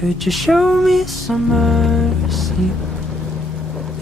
Could you show me some mercy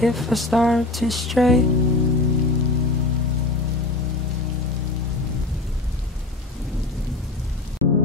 if I start to stray?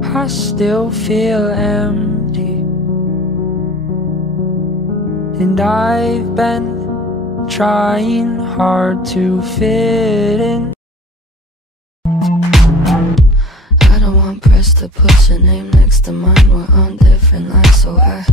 I still feel empty, and I've been trying hard to fit press to put your name next to mine. We're on different lines, so I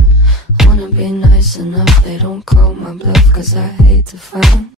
wanna be nice enough. They don't call my bluff, cause I hate to frown.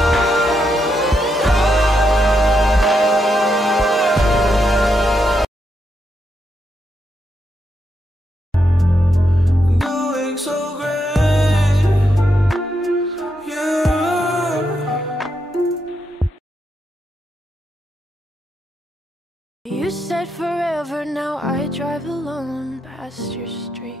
Drive alone past your street.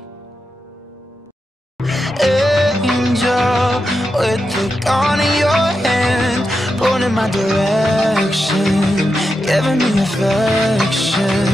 angel with the gun in your hand, pointing my direction, giving me affection.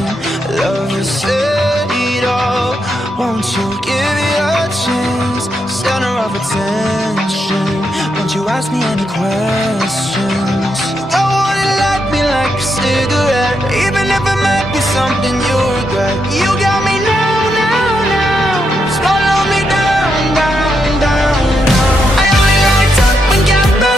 Love is said it all. Won't you give it a chance? Center of attention. Won't you ask me any questions? I wanna light me like a cigarette,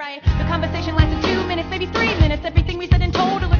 right? The conversation lasted two minutes, maybe three minutes. Everything we said in total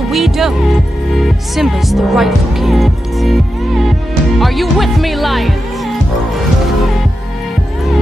Well, we don't. Simba's the rightful king. Are you with me, lions?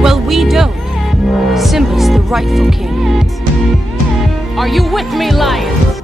Well, we don't. Simba's the rightful king. Are you with me, lions?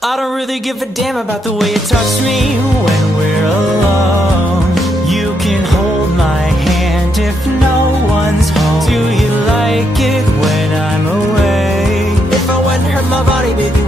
I don't really give a damn about the way you touch me when we're alone.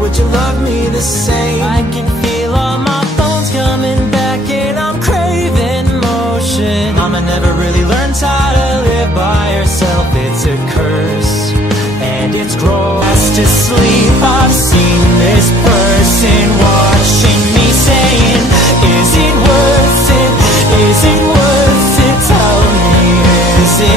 Would you love me the same? I can feel all my bones coming back and I'm craving motion. Mama never really learned how to live by herself. It's a curse and it's gross to sleep.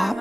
Pop,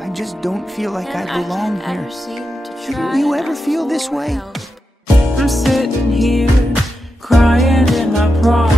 I just don't feel like I belong here. Shouldn't you ever feel this way? I'm sitting here crying in my prom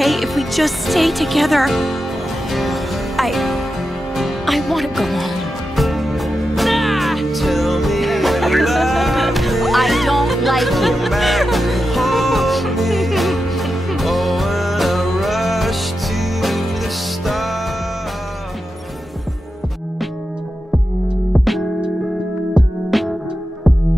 okay if we just stay together.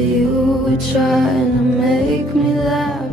you were trying to make me laugh.